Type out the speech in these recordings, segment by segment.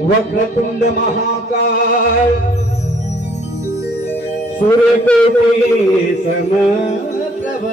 वक्रतुंड महाकाय सूर्यकोटी समप्रभ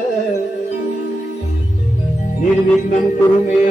निर्विघ्नं कुरु मे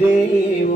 देव।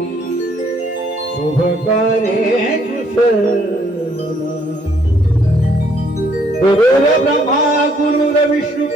शुभकार्ये सर्वदा गुरुर्ब्रह्मा गुरुर्विष्णू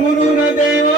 गुरुर्देव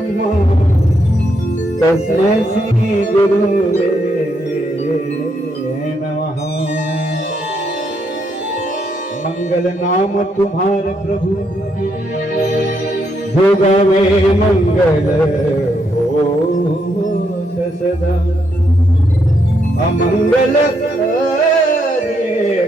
नमः मंगल नाम तुम्हारे प्रभु जो गावे मंगल हो सदा अमंगल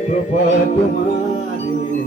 कृपा तुम्हारी,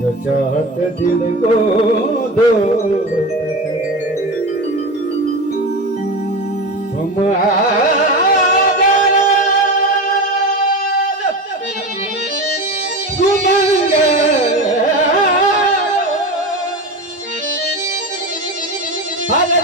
जो चाहत दिल को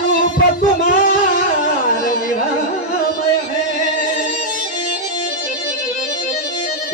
रूप कुमार निरामय है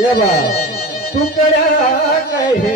ये बात टुकड़ा कहे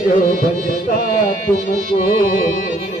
जो बचता तुमको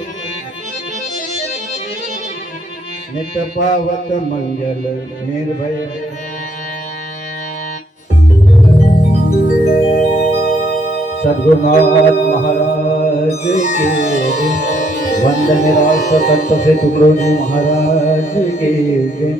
नित पावत मंगल निर्भय। सद्गुरुनाथ महाराज के वंदन राष्ट्र संत से टुकड़ो जी महाराज के जय।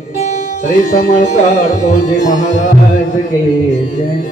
श्री समर्थ जी महाराज के जय।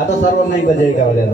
आता सर्वांना एकदा जय गावल्या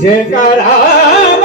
जयकारा